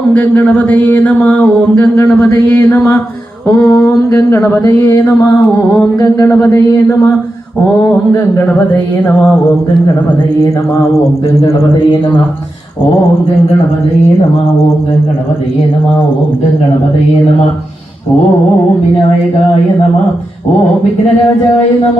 ഓം ഗംഗണപതയേ നമ ഓം ഗംഗണപതയേ നമ ഓം ഗംഗണപതയേ നമ ഓം ഗംഗണപതയേ നമ ഓം ഗംഗണപതയേ നമ ഓം ഗംഗണപതയേ നമ ഓം ഗംഗണപതയേ നമ ഓം ഗംഗണപതയേ നമ ഓം ഗംഗണപതയേ നമ ഓം ഗംഗണപതയേ നമ ഓം വിനായകായ നമ ഓം വിഘ്നരാജായ നമ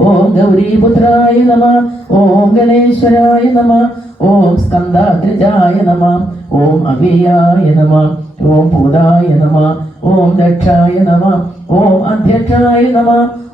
ഓം ഗൗരീപുത്രായ നമ ഓം ഗണേശ്വരായ നമ ഓം സ്കന്ധാഗ്രജായ നമ ഓം അഭിയായ നമ. ഓം ഭൂതായ നമ ഓം ദക്ഷായ നമ ഓം അധ്യക്ഷായ നമ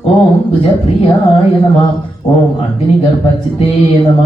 ഓം ഭുജപ്രിയായ നമ ഓം അഗ്നിഗർഭചിത്തേ നമ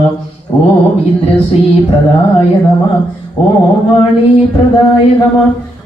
ഓം ഇന്ദ്രശ്രീപ്രദായ നമ ഓം വാണീപ്രദായ നമ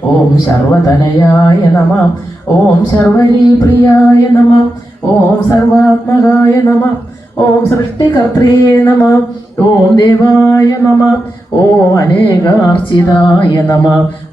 ഓം സർവതനയായ നമ ഓം ശർവരീപ്രിയായ നമ ഓം സർവാത്മകായ നമ ഓം സൃഷ്ടികർത്തേ നമ ഓം ദേവായ നമ ഓം അനേകാർച്ചിതായ നമ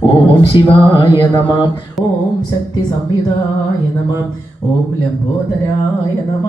ഓം ശിവായ നമ ഓം ശക്തി സംയുതായ നമ ഓം ലംബോദരായ നമ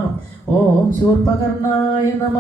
ഓം ശൂർപകർണായ നമ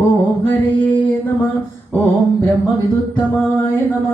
ഓം ഹരയേ നമ ഓം ബ്രഹ്മവിദുത്തമായ നമ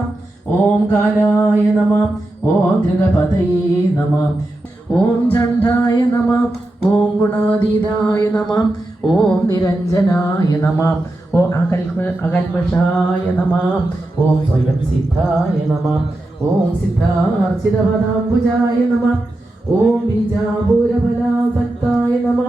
ഓം കാലായ നമ. ഓം ഗൃഹപതയേ നമ. ഓം ചണ്ഡായ നമ. ഓം ഗുണാതീതായ നമ. ഓം നിരഞ്ജനായ നമ. ഓം അകൽ അകൽമഷായ നമ. ഓം സ്വയം സിദ്ധായ നമ. ഓം സിദ്ധാർച്ചിതപദാംബുജായ നമ. ഓം ബീജാപൂരഫലാസക്തായ നമ.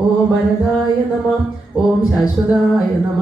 ഓം വരദായ നമ. ഓം ശാശ്വതായ നമ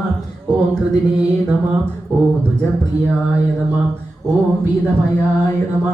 ഓം കൃതിനേ നമ ഓം ദ്വിജപ്രിയായ നമ ഓം വീതമയായ നമ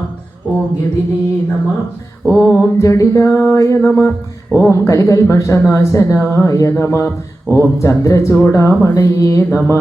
ഓം ഗതിനേ നമ ഓം ജടിലായ നമ ഓം കലികൽമഷനാശനായ നമ ഓം ചന്ദ്രചൂടാമണയേ നമ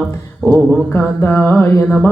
ഓം കാന്തായ നമ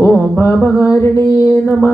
ഓം പാപകാരിണേ നമ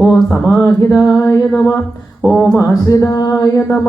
ഓം സമാഹിതായ നമ ഓം ആശ്രിതായ നമ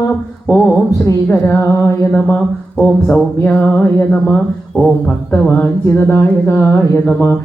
ഓം ശ്രീകരായ നമ ഓം സൗമ്യായ നമ ഓം ഭക്തവാഞ്ചിതദായകായ നമ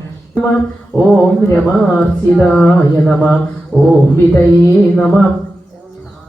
ഓം രമാർച്ചിതായ നമ ഓം വിതയേ നമ.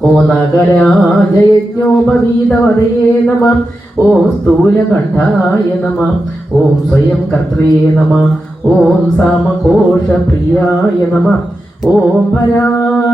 ഓ നഗരാജയജ്ഞോപവീതവതയേ നമ. ഓം സ്ഥൂലകണ്ഠായ നമ. ഓം സ്വയം കർത്തേ നമ. ഓം സാമകോഷപ്രിയായ നമ. ഓം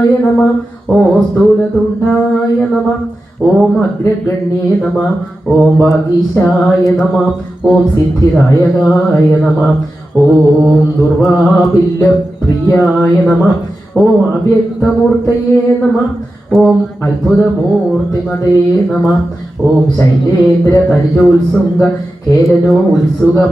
പരായ നമ. ഓം സ്ഥൂലതുണ്ടായ നമ. ഓം അഗ്രഗണ്യേ നമ. ഓം ഭാഗീശായ നമ. ഓം സിദ്ധിദായകായ നമ. ഓം ദുർവാപില്ലപ്രിയായ നമ. ഓം അവ്യക്തമൂർത്തയേ നമ. ഓം അത്ഭുതമൂർത്തിമതേ നമ. ഓം ശൈലേന്ദ്ര തരിജോത്സുംഗ കേരനോ ഉത്സുക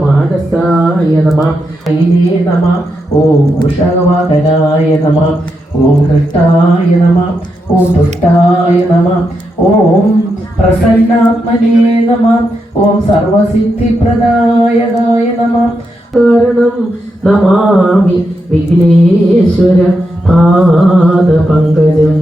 മാനസായ നമ. ഐനേ നമ. ഓം ഉഷവാഹനായ നമ. ഓം ഹൃഷ്ടായ നമ. ഓം തുഷ്ടായ നമ. ഓം പ്രസന്നാത്മനേ നമ. ഓം സർവസിദ്ധിപ്രദായകായ നമ. കാരണം നമാമി വിഘ്നേശ്വര പാദപങ്കജം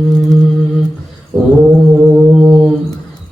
ഓം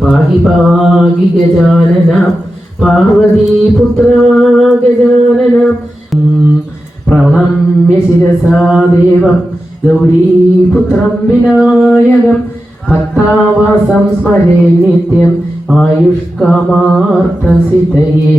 പാഹി പാഹി ഗജാനന പാർവതീപുത്ര ഗജാനന പ്രണമ്യ ശിരസാ ദേവം ഗൗരീപുത്രം വിനായകം. ഭക്താവാസം സ്മരേ നിത്യം ആയുഷ്കാമാർത്ഥസിദ്ധയേ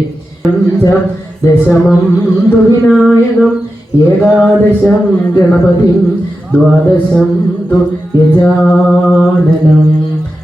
ദശമം തു വിനായകം ഏകാദശം ഗണപതിം ദ്വാദശം തു യജാനനം.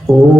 ഓം.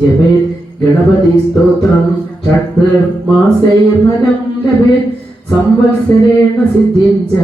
ജപേത് ഗണപതി സ്തോത്രം. ഷഡ്മാസൈർഫലം ലഭേത് സംവത്സരേണ സിദ്ധിം ച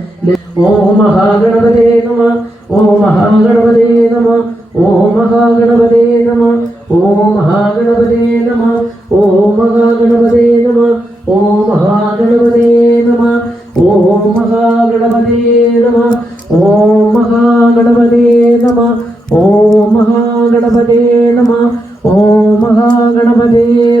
ല- ഓം മഹാഗണപതേ നമ. ഓം മഹാഗണപതേ നമ. ഓം മഹാഗണപതേ നമ. ഓം മഹാഗണപതേ നമ. ഓം മഹാഗണപതേ നമ. ഓം മഹാഗണപതേ നമ. ഓം മഹാഗണപതേ നമ. ഓം മഹാഗണപതേ നമ. ഓം മഹാഗണപതേ നമ. ഓം മഹാഗണപതേ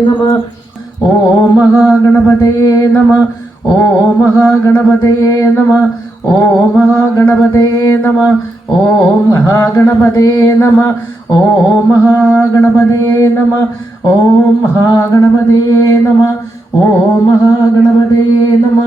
നമ. ഓം മഹാഗണപതേ നമ. ഓം മഹാഗണപതേ നമ. ഓം മഹാഗണപതേ നമ ഓം മഹാഗണപതേ നമ ഓം മഹാഗണപതേ നമ ഓം മഹാഗണപതേ നമ ഓം മഹാഗണപതേ നമ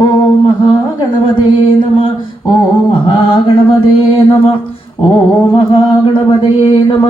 ഓം മഹാഗണപതേ നമ ഓം മഹാഗണപതേ നമ ഓം മഹാഗണപതേ നമ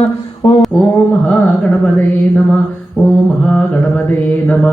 ഓം മഹാഗണപതേ നമ ഓം മഹാഗണപതേ നമ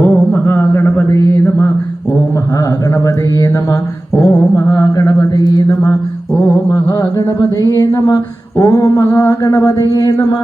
ഓം മഹാഗണപതേ നമ ഓം മഹാഗണപതയേ നമ ഓം മഹാഗണപതയേ നമ ഓം മഹാഗണപതയേ നമ ഓം മഹാഗണപതയേ നമ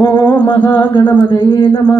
ഓം മഹാഗണപതയേ നമ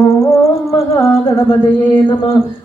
ഓം മഹാഗണപതയേ നമ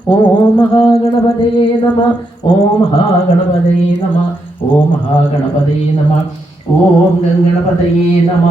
ഓം മഹാഗണപതയേ നമ ഓം മഹാഗണപതയേ നമ ഓം മഹാഗണപതയേ നമ ഓം ഗംഗണപതയേ നമ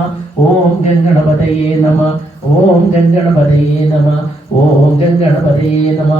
ഓം ഗംഗണപതയേ നമ ഓം ഗംഗണപതേ നമ ഓം ഗംഗണപതേ നമ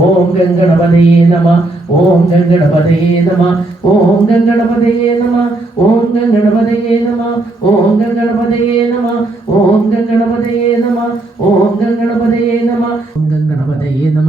ഓം ഗംഗണപതേ നമ ഓം ഗംഗണപതേ നമ ഓം ഗംഗണപതേ നമ ഓം ഗംഗണപതേ നമ ഓം ഗംഗണപതേ നമ ഓം ഗംഗണപതേ നമ ഓം ഗംഗണപതേ നമ ഓം ഗംഗണപതേ നമ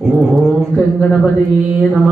ഓം ഗംഗണപതയേ നമ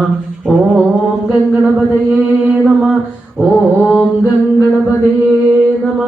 ഓം ഗംഗണപതയേ നമ ഓം ഗംഗണപതയേ നമ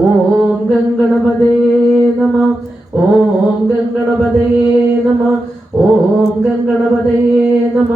ഓം ഗംഗണപതയേ നമ ഓം ഗംഗണപതയേ നമ ഓം ഗംഗണപതയേ നമ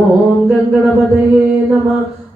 ഓം ഗംഗണപതയേ നമ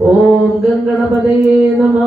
ഓം ഗംഗണപതയേ നമ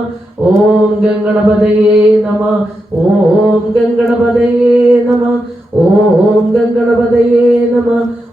ഓം ഗംഗണപതയേ നമ ഓം ഗംഗണപതയേ നമ ഓം ഗംഗണപതയേ നമ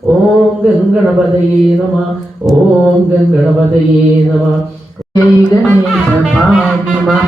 ஓம் கங்கணபதையே நம ஓம் கங்கணபதையே நம. ஜெய் கணேச பாணிமா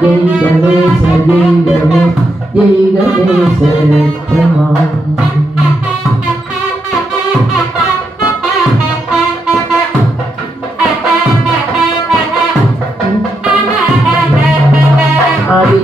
ஜெய் கணேச ஜெய் கணேச ஜெய் கணேச ரட்சமா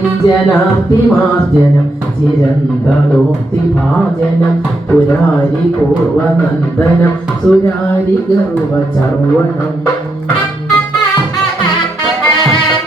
അവിഞ്ചനാർത്തിമാർജനം ചിരന്തലോക്തിഭാജനം പുരാരി പൂർവനന്ദനം സുരാരി ഗർവചർവണം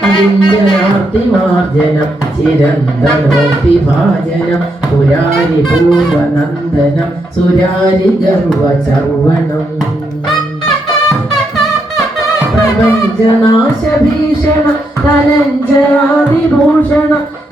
അവിഞ്ചനാർത്തിമാർജനം ചിരന്തലോക്തിഭാജനം പുരാരി പൂർവനന്ദനം സുരാരി ഗർവചർവണം പ്രപഞ്ചനാശഭീഷണ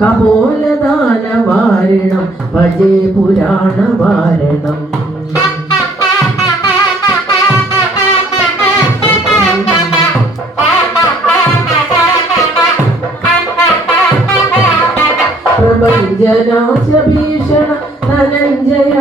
കപോലദാന വാരണം ഭജേ പുരാണ വാരണം പ്രപഞ്ചനാശഭീഷണ ധനഞ്ജയാതിഭൂഷണ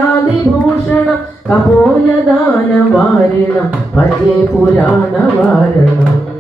കപോലദാന വാരണം ഭജേ പുരാണ വാരണം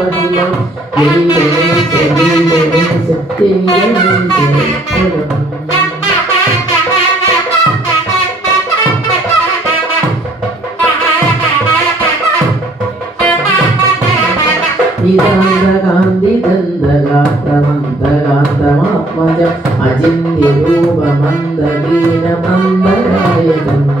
గాంధీ దందగాంతమంతగాంతమాత్మజ అజింద్య రూపమందీన మందరాయతం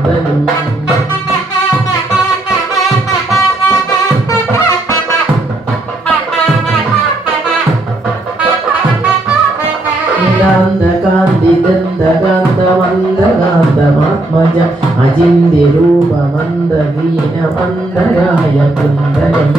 മന്ദരായ നിരന്തരം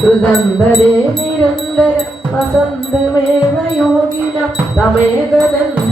ഹൃദന്തരേ നിരന്തര വസന്തമേവ യോഗിന തമേകദന്തമേകമേക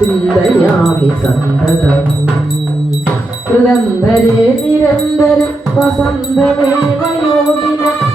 ചിന്തയാമി സന്തതം. ഹൃദന്തരേ നിരന്തര വസന്തമേവ യോഗിന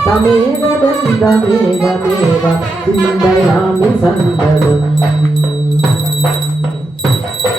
తమేవ బంధమేవ మేవ చిందయామి సందరం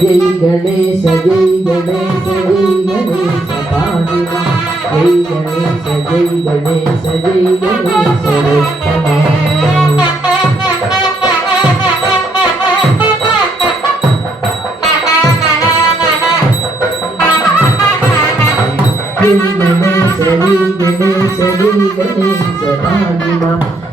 జై గణేశ జై గణేశ జై గణేశ పాడిన జై గణేశ జై గణేశ జై గణేశ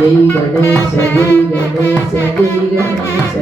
जय गणेश जय गणेश जय गणेश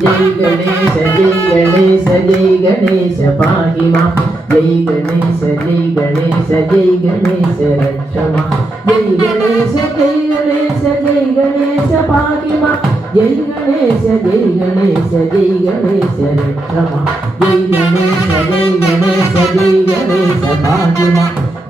जय गणेश जय गणेश जय गणेश पाहि माँ जय गणेश जय गणेश जय गणेश रक्ष माँ जय गणेश जय गणेश जय गणेश पाहि माँ జై గణేశ జై గణేశ జై గణేశ రక్షమ జై గణేశ జై గణేశ జై గణేశ భాగ్యమ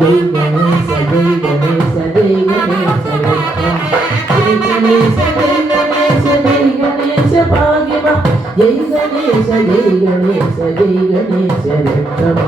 జై గణేశ జై గణేశ జై గణేశ రక్షమ జై గణేశ జై గణేశ జై గణేశ భాగ్యమ జై గణేశ జై గణేశ జై గణేశ రక్షమ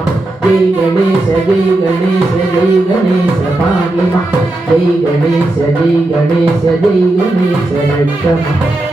జై గణేశ జై గణేశ జై గణేశ భాగ్యమ జై గణేశ జై గణేశ జై గణేశ రక్షమ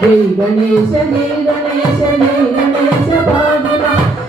జై గణేశ జై గణేశ జై గణేశ భాగ్యమ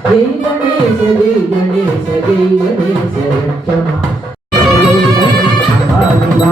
జై గణేశ జై గణేశ జై గణేశ రక్షమ జై గణేశ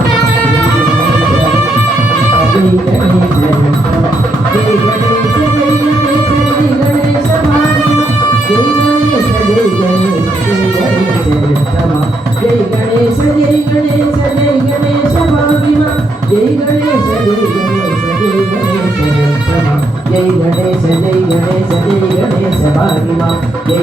జై గణేశ